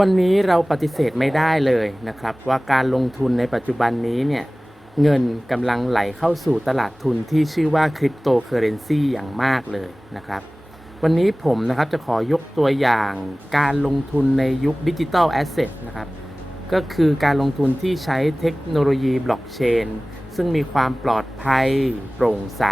วันนี้เราปฏิเสธไม่ได้เลยนะครับ ว่าการลงทุนในปัจจุบันนี้เนี่ยเงินกำลังไหลเข้าสู่ตลาดทุนที่ชื่อว่าคริปโตเคอเรนซีอย่างมากเลยนะครับ วันนี้ผมนะครับจะขอยกตัวอย่างการลงทุนในยุคดิจิทัลแอสเซทนะครับก็คือการลงทุนที่ใช้เทคโนโลยีบล็อกเชนซึ่งมีความปลอดภัย โปร่งใส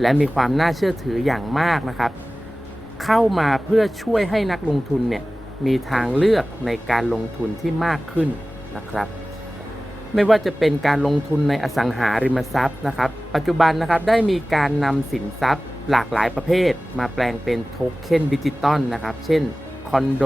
และมีความน่าเชื่อถืออย่างมากนะครับ เข้ามาเพื่อช่วยให้นักลงทุนเนี่ย มีทางเลือกในการลงทุนที่มากขึ้นนะครับไม่ว่าจะเป็นการลงทุนในอสังหาริมทรัพย์นะครับ ปัจจุบันนะครับได้มีการนำสินทรัพย์หลากหลายประเภท มาแปลงเป็นโทเค็นดิจิตอลนะครับ เช่นคอนโด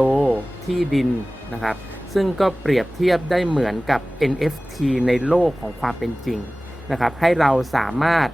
ที่ดินนะครับ ซึ่งก็เปรียบเทียบได้เหมือนกับ NFT ในโลกของความเป็นจริงนะครับ ให้เราสามารถ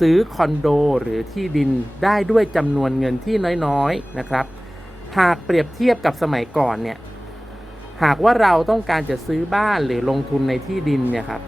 ซื้อคอนโดหรือที่ดินได้ด้วยจำนวนเงินที่น้อยๆนะครับ หากเปรียบเทียบกับสมัยก่อนเนี่ยหากว่าเราต้องการจะซื้อบ้านหรือลงทุนในที่ดินเนี่ยครับ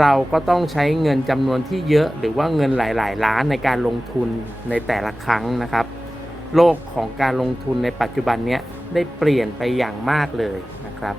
เราก็ต้องใช้เงินจำนวนที่เยอะ หรือว่าเงินหลาย ๆ ล้านในการลงทุนในแต่ละครั้งนะครับ โลกของการลงทุนในปัจจุบันเนี้ยได้เปลี่ยนไปอย่างมากเลยนะครับ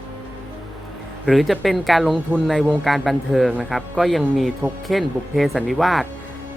หรือจะเป็นการลงทุนในวงการบันเทิงนะครับ ก็ยังมีโทเค็นบุพเพสันนิวาส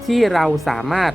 ที่เราสามารถ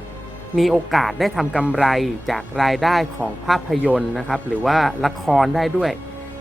มีโอกาสได้ทำกำไรจากรายได้ของภาพยนตร์นะครับ หรือว่าละครได้ด้วย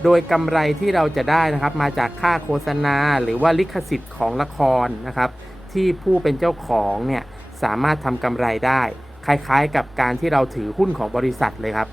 โดยกำไรที่เราจะได้นะครับ มาจากค่าโฆษณา หรือว่าลิขสิทธิ์ของละครนะครับ ที่ผู้เป็นเจ้าของเนี่ยสามารถทำกำไรได้ คล้ายๆ กับการที่เราถือหุ้นของบริษัทเลยครับ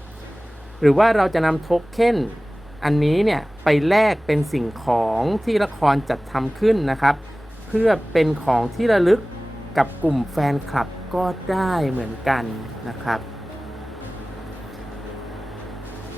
หรือว่าเราจะนำโทเค็นอันนี้เนี่ยไปแลกเป็นสิ่งของที่ละครจัดทำขึ้นนะครับ เพื่อเป็นของที่ระลึกกับกลุ่มแฟนคลับ ก็ได้เหมือนกันนะครับ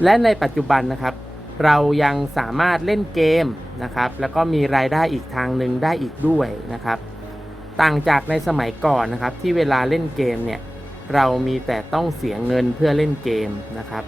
และในปัจจุบันนะครับ เรายังสามารถเล่นเกมนะครับ แล้วก็มีรายได้อีกทางหนึ่งได้อีกด้วยนะครับ ต่างจากในสมัยก่อนนะครับ ที่เวลาเล่นเกมเนี่ยเรามีแต่ต้องเสียเงินเพื่อเล่นเกมนะครับ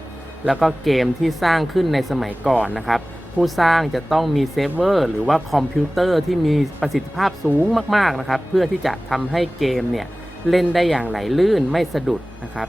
แล้วก็เกมที่สร้างขึ้นในสมัยก่อนนะครับ ผู้สร้างจะต้องมีเซิร์ฟเวอร์หรือว่าคอมพิวเตอร์ที่มีประสิทธิภาพสูงมากๆนะครับ เพื่อที่จะทำให้เกมเนี่ย เล่นได้อย่างไหลลื่นไม่สะดุดนะครับ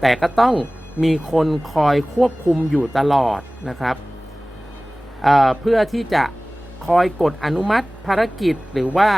แต่ก็ต้องมีคนคอยควบคุมอยู่ตลอดนะครับเเพื่อที่จะคอยกดอนุมัติภารกิจหรือว่า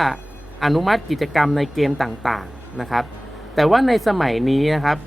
อนุมัติกิจกรรมในเกมต่างๆนะครับ แต่ว่าในสมัยนี้นะครับ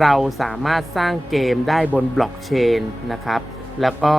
เราสามารถสร้างเกมได้บนบล็อกเชนนะครับ แล้วก็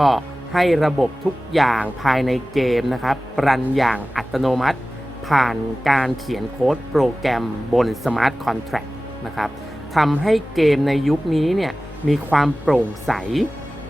ให้ระบบทุกอย่างภายในเกมนะครับรันอย่างอัตโนมัติ ผ่านการเขียนโค้ดโปรแกรมบนสมาร์ทคอนแท็กนะครับทำให้เกมในยุคนี้เนี่ยมีความโปร่งใส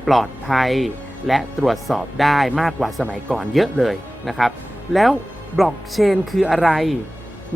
ปลอดภัย และตรวจสอบได้มากกว่าสมัยก่อนเยอะเลยนะครับ แล้วบล็อกเชนคืออะไร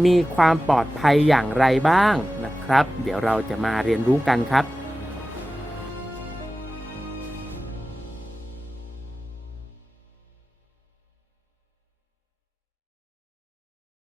มีความปลอดภัยอย่างไรบ้างนะครับ เดี๋ยวเราจะมาเรียนรู้กันครับ